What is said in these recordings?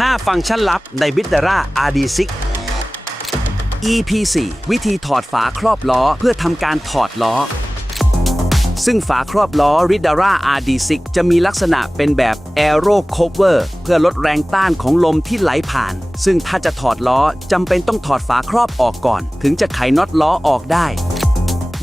5 ฟังก์ชันลับใน b i t d a r a RD6 EP 4 วิธีถอดฝาครอบล้อเพื่อทำการถอดล้อ ซึ่งฝาครอบล้อ r i d a r a RD6 จะมีลักษณะเป็นแบบ Aero Cover เพื่อลดแรงต้านของลมที่ไหลผ่าน ซึ่งถ้าจะถอดล้อจำเป็นต้องถอดฝาครอบออกก่อน ถึงจะไขน็อตล้อออกได้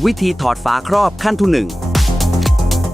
วิธีถอดฝาครอบขั้นที่หนึ่ง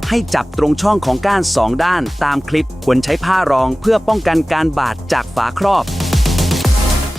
ให้จับตรงช่องของก้านสองด้าน ตามคลิปควรใช้ผ้ารองเพื่อป้องกันการบาดจากฝาครอบ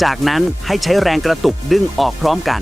จากนั้นให้ใช้แรงกระตุกดึงออกพร้อมกัน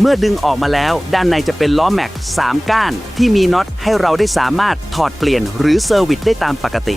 เมื่อดึงออกมาแล้วด้านในจะเป็นล้อแม็ก 3 ก้าน ที่มีน็อตให้เราได้สามารถถอดเปลี่ยนหรือเซอร์วิสได้ตามปกติ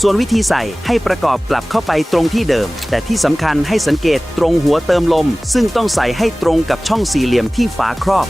ส่วนวิธีใส่ให้ประกอบกลับเข้าไปตรงที่เดิม แต่ที่สำคัญให้สังเกตตรงหัวเติมลม ซึ่งต้องใส่ให้ตรงกับช่องสี่เหลี่ยมที่ฝาครอบ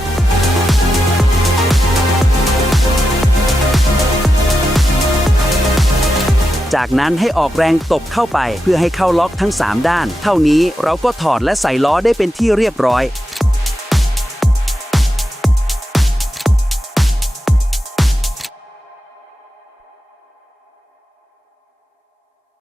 จากนั้นให้ออกแรงตบเข้าไป เพื่อให้เข้าล็อกทั้ง 3 ด้าน เท่านี้เราก็ถอดและใส่ล้อได้เป็นที่เรียบร้อย